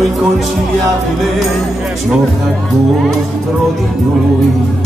l'uomo inconciliabile gioca contro di noi.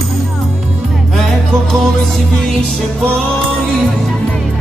Ecco come si finisce poi,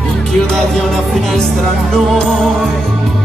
inchiodati a una finestra noi,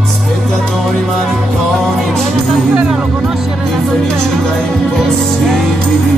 spettatori malinconici, di felicità impossibili,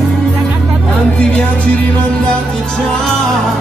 tanti viaggi rimandati già,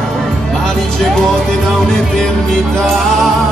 valigie vuote da un'eternità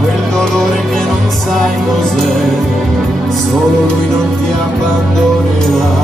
quel dolore che non sai cos'è, solo lui non ti abbandonerà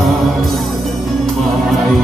mai,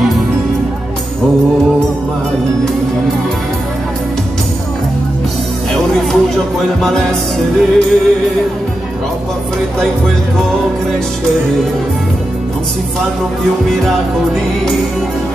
oh mai. È un rifugio quel malessere, troppa fretta in quel tuo crescere, non si fanno più miracoli,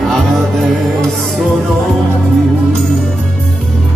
adesso non più.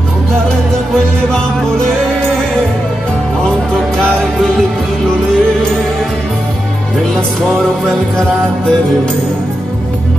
Non dà retta quelle bambole quelle pillole della suora un bel carattere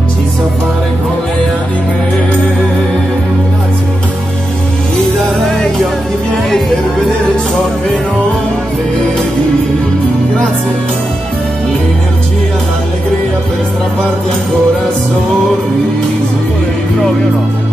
ci sa fare con le anime. Grazie. ti darei gli occhi miei per vedere ciò che non vedi grazie. L'energia l'allegria per strapparti ancora sorrisi ritrovi o no?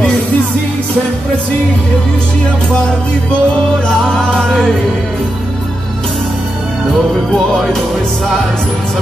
dirti sì, sempre sì, e riuscire a farti volare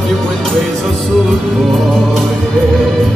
più quel peso sul cuore.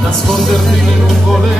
Nasconderti le nuvole,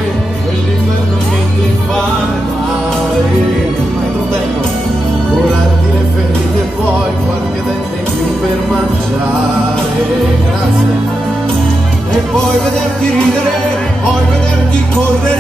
quell'inverno che ti fa male. Curarti le ferite e poi qualche dente in più per mangiare. Grazie. E poi vederti ridere, poi vederti correre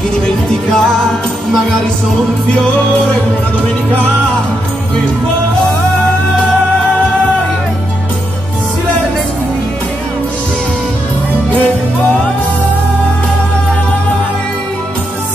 chi dimentica, magari solo un fiore, una domenica, e poi silenzio, e poi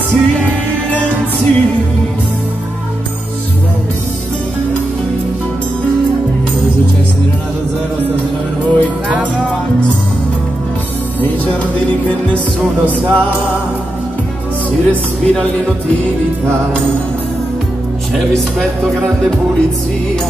silenzi. Cosa è successo di Renato Zero stasera per voi? Bravo! nei giardini che nessuno sa, si respira l'inutilità, c'è rispetto, grande pulizia,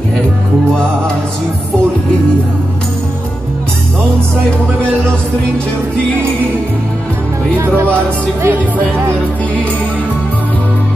è quasi follia. Non sai com'è bello stringerti, ritrovarsi qui a difenderti,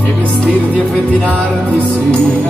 e vestirti e pettinarti, sì,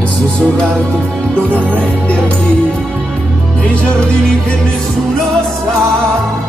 e sussurrarti, non arrenderti. Nei giardini che nessuno sa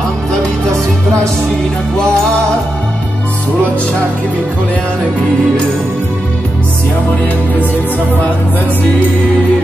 quanta vita si trascina qua solo acciacchi piccole anemie siamo niente senza fantasie.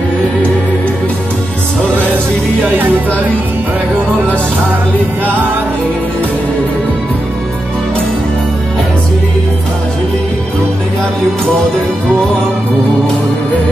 Sorreggili, aiutali prego non lasciarli cadere. Esili, fragili non negargli un po' del tuo amore.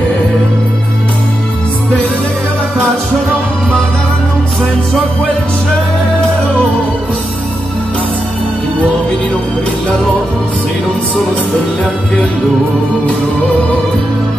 Stelle tacciono ma daranno un senso a quel cielo brillano se non sono stelle anche loro.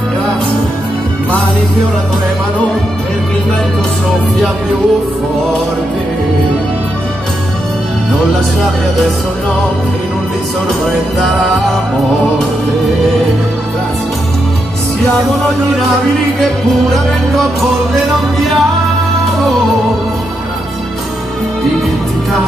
Grazie. Mani che ora tremano perché il vento soffia più forte. Non lasciarli adesso no che non li sorprenda la morte. Grazie. Siamo noi mirabili che pure avendo a volte non diamo dimentica,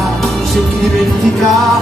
c'è chi dimentica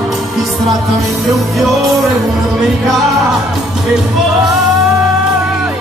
distrattamente un fiore una domenica e poi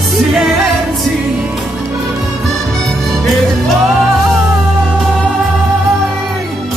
silenzi e poi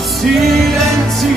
silenzi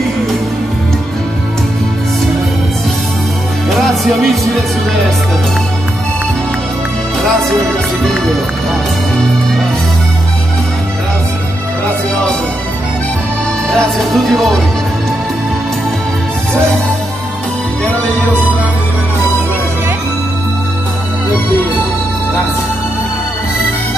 Grazie amici del sud-est. Grazie per questo video.